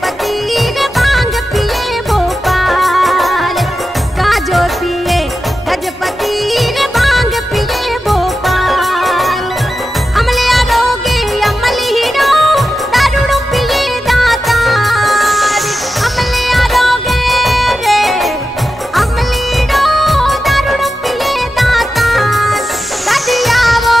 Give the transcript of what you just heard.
pa' ti.